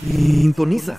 Sintoniza.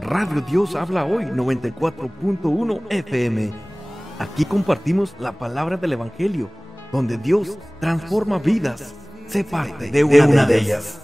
Radio Dios habla hoy 94.1 FM. Aquí compartimos la palabra del Evangelio, donde Dios transforma vidas. Sé parte de una de ellas.